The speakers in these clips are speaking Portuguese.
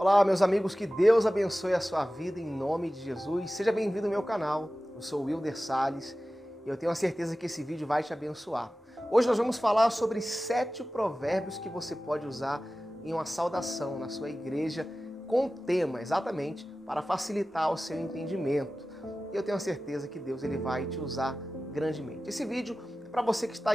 Olá, meus amigos, que Deus abençoe a sua vida em nome de Jesus. Seja bem-vindo ao meu canal. Eu sou Wilder Salles e eu tenho a certeza que esse vídeo vai te abençoar. Hoje nós vamos falar sobre sete provérbios que você pode usar em uma saudação na sua igreja com tema exatamente para facilitar o seu entendimento. E eu tenho a certeza que Deus ele vai te usar grandemente. Esse vídeo é para você que está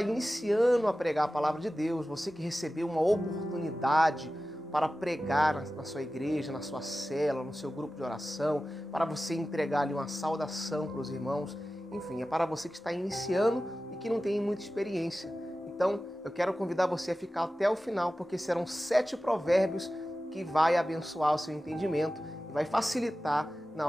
iniciando a pregar a palavra de Deus, você que recebeu uma oportunidade para pregar na sua igreja, na sua cela, no seu grupo de oração, para você entregar ali uma saudação para os irmãos. Enfim, é para você que está iniciando e que não tem muita experiência. Então, eu quero convidar você a ficar até o final, porque serão sete provérbios que vai abençoar o seu entendimento e vai facilitar na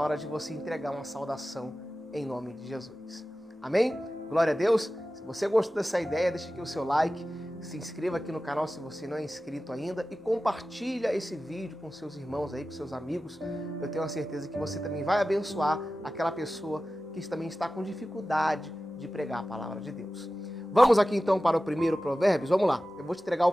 hora de você entregar uma saudação em nome de Jesus. Amém? Glória a Deus. Se você gostou dessa ideia, deixe aqui o seu like, se inscreva aqui no canal se você não é inscrito ainda e compartilha esse vídeo com seus irmãos aí, com seus amigos. Eu tenho a certeza que você também vai abençoar aquela pessoa que também está com dificuldade de pregar a palavra de Deus. Vamos aqui então para o primeiro Provérbios. Vamos lá. Eu vou te entregar o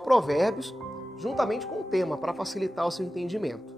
Provérbios juntamente com o tema para facilitar o seu entendimento.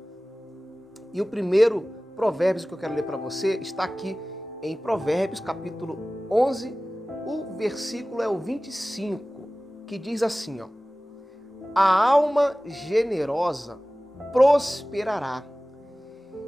E o primeiro Provérbios que eu quero ler para você está aqui em Provérbios, capítulo 11, o versículo é o 25, que diz assim, ó: A alma generosa prosperará,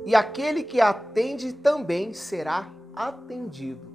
e aquele que atende também será atendido.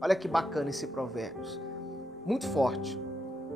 Olha que bacana esse Provérbios. Muito forte.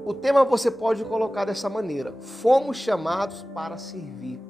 O tema você pode colocar dessa maneira: Fomos chamados para servir.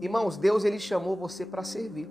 Irmãos, Deus ele chamou você para servir.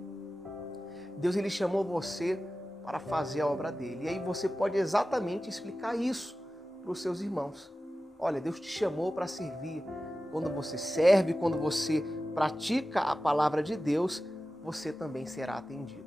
Deus ele chamou você para fazer a obra dele. E aí você pode exatamente explicar isso para os seus irmãos. Olha, Deus te chamou para servir. Quando você serve, quando você pratica a palavra de Deus, você também será atendido.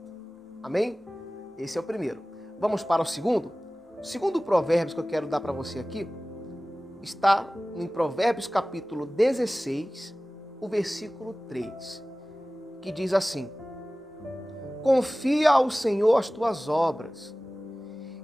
Amém? Esse é o primeiro. Vamos para o segundo? O segundo provérbio que eu quero dar para você aqui está em Provérbios capítulo 16, o versículo 3, que diz assim: Confia ao Senhor as tuas obras,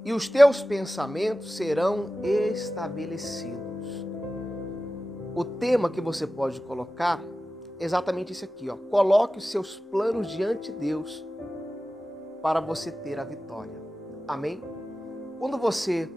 e os teus pensamentos serão estabelecidos. O tema que você pode colocar é exatamente esse aqui, ó. Coloque os seus planos diante de Deus para você ter a vitória. Amém? Quando você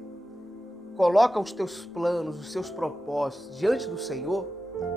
coloca os teus planos, os seus propósitos diante do Senhor,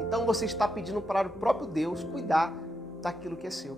então você está pedindo para o próprio Deus cuidar daquilo que é seu.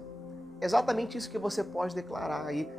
Exatamente isso que você pode declarar aí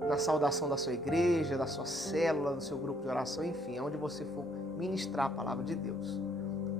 na saudação da sua igreja, da sua célula, do seu grupo de oração, enfim, onde você for ministrar a palavra de Deus.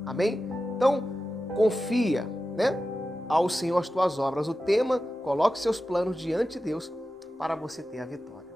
Amém? Então, confia, né? Ao Senhor as tuas obras. O tema, coloque seus planos diante de Deus para você ter a vitória.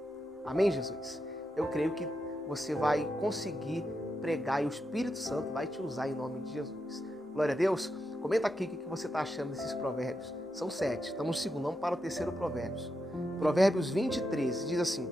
Amém, Jesus? Eu creio que você vai conseguir pregar e o Espírito Santo vai te usar em nome de Jesus. Glória a Deus. Comenta aqui o que você está achando desses provérbios. São sete. Estamos no segundo, vamos para o terceiro provérbios. Provérbios 23 diz assim: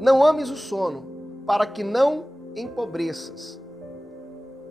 Não ames o sono, para que não empobreças.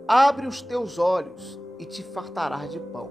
Abre os teus olhos e te fartarás de pão.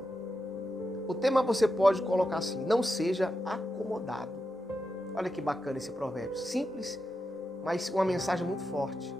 O tema você pode colocar assim: Não seja acomodado. Olha que bacana esse provérbio. Simples, mas uma mensagem muito forte.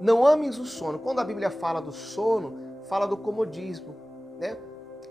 Não ames o sono. Quando a Bíblia fala do sono, fala do comodismo, né?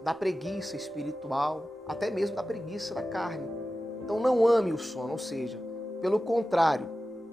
da preguiça espiritual, até mesmo da preguiça da carne. Então não ame o sono, ou seja, pelo contrário,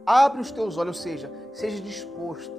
abre os teus olhos, ou seja, seja disposto,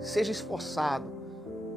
seja esforçado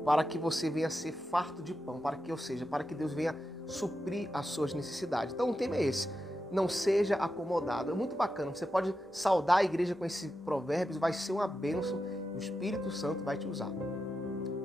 para que você venha ser farto de pão, para que, ou seja, para que Deus venha suprir as suas necessidades. Então o tema é esse. Não seja acomodado. É muito bacana. Você pode saudar a igreja com esse provérbio, vai ser uma bênção. O Espírito Santo vai te usar.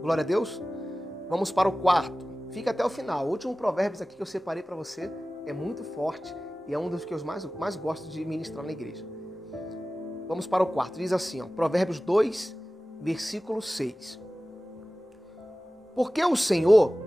Glória a Deus. Vamos para o quarto. Fica até o final. O último provérbio aqui que eu separei para você é muito forte e é um dos que eu mais, mais gosto de ministrar na igreja. Vamos para o quarto. Diz assim, ó, Provérbios 2, versículo 6. Porque o Senhor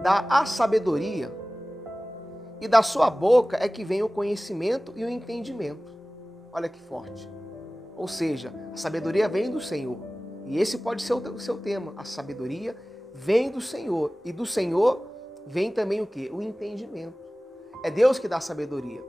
dá a sabedoria e da sua boca é que vem o conhecimento e o entendimento. Olha que forte. Ou seja, a sabedoria vem do Senhor. E esse pode ser o seu tema. A sabedoria vem do Senhor. E do Senhor vem também o que? O entendimento. É Deus que dá a sabedoria.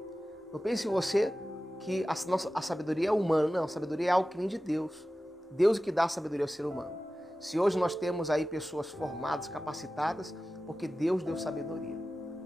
Não pense você que a, nossa, a sabedoria é humana. Não, a sabedoria é algo que vem de Deus. Deus que dá a sabedoria ao ser humano. Se hoje nós temos aí pessoas formadas, capacitadas, porque Deus deu sabedoria.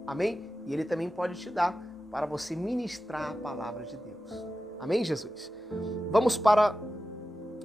Amém? E ele também pode te dar para você ministrar a palavra de Deus. Amém, Jesus? Vamos para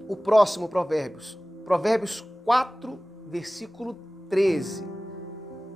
o próximo Provérbios. Provérbios 4, versículo 13.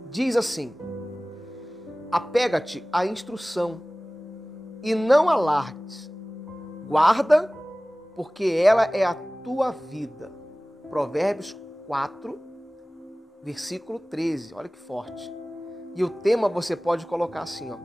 Diz assim: Apega-te à instrução e não alargues. Guarda, porque ela é a tua vida. Provérbios 4, versículo 13. Olha que forte. E o tema você pode colocar assim, ó.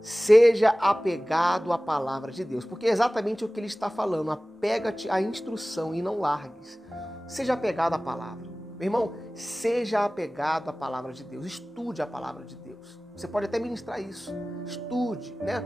Seja apegado à palavra de Deus, porque é exatamente o que ele está falando. Apega-te à instrução e não largues. Seja apegado à palavra. Meu irmão, seja apegado à palavra de Deus. Estude a palavra de Deus. Você pode até ministrar isso. Estude, né?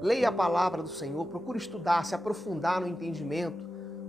Leia a palavra do Senhor, procure estudar, se aprofundar no entendimento,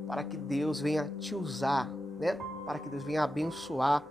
para que Deus venha te usar, né? Para que Deus venha abençoar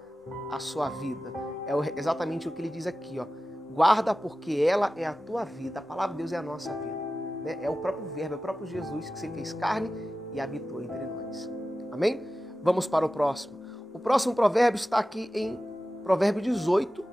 a sua vida. É exatamente o que ele diz aqui, ó. Guarda porque ela é a tua vida. A palavra de Deus é a nossa vida. Né? É o próprio verbo, é o próprio Jesus que se fez carne e habitou entre nós. Amém? Vamos para o próximo. O próximo provérbio está aqui em Provérbio 18,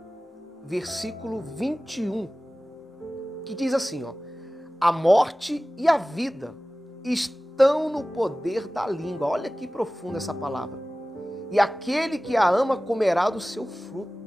versículo 21, que diz assim, ó: A morte e a vida estão no poder da língua. Olha que profunda essa palavra. E aquele que a ama comerá do seu fruto.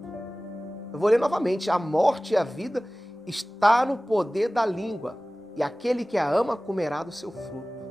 Eu vou ler novamente: a morte e a vida está no poder da língua, e aquele que a ama comerá do seu fruto.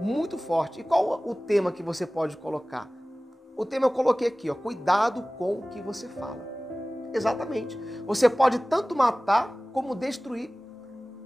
Muito forte. E qual o tema que você pode colocar? O tema eu coloquei aqui, ó, cuidado com o que você fala. Exatamente. Você pode tanto matar como destruir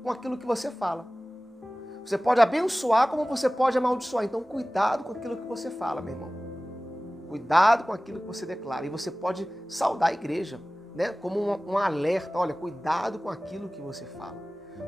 com aquilo que você fala. Você pode abençoar como você pode amaldiçoar. Então, cuidado com aquilo que você fala, meu irmão. Cuidado com aquilo que você declara. E você pode saudar a igreja né, como um, um alerta, olha, cuidado com aquilo que você fala.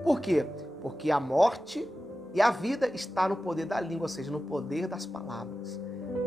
Por quê? Porque a morte e a vida está no poder da língua, ou seja, no poder das palavras.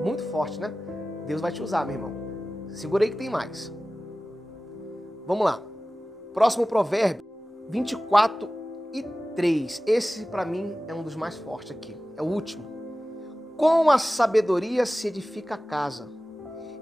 Muito forte, né? Deus vai te usar, meu irmão. Segura aí que tem mais. Vamos lá. Próximo provérbio, 24 e 3. Esse para mim é um dos mais fortes aqui. É o último. Com a sabedoria se edifica a casa,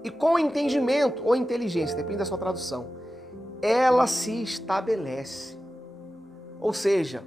e com o entendimento ou inteligência, depende da sua tradução, ela se estabelece. Ou seja,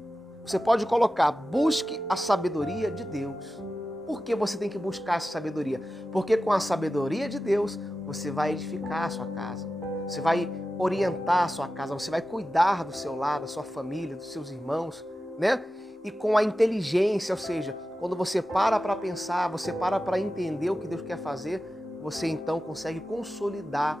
você pode colocar, busque a sabedoria de Deus. Por que você tem que buscar essa sabedoria? Porque com a sabedoria de Deus, você vai edificar a sua casa. Você vai orientar a sua casa, você vai cuidar do seu lado, da sua família, dos seus irmãos, né? E com a inteligência, ou seja, quando você para para pensar, você para para entender o que Deus quer fazer, você então consegue consolidar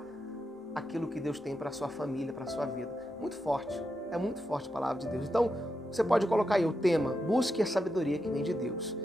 aquilo que Deus tem para sua família, para sua vida. Muito forte, é muito forte a palavra de Deus. Então, você pode colocar aí o tema: busque a sabedoria que vem de Deus.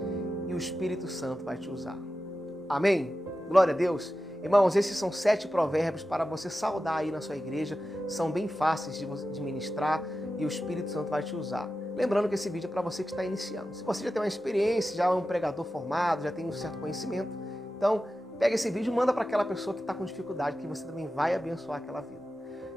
E o Espírito Santo vai te usar. Amém? Glória a Deus. Irmãos, esses são sete provérbios para você saudar aí na sua igreja. São bem fáceis de ministrar e o Espírito Santo vai te usar. Lembrando que esse vídeo é para você que está iniciando. Se você já tem uma experiência, já é um pregador formado, já tem um certo conhecimento, então Pega esse vídeo e manda para aquela pessoa que está com dificuldade, que você também vai abençoar aquela vida.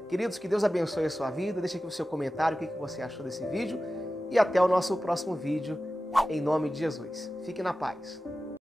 Queridos, que Deus abençoe a sua vida. Deixa aqui o seu comentário, o que você achou desse vídeo. E até o nosso próximo vídeo, em nome de Jesus. Fique na paz.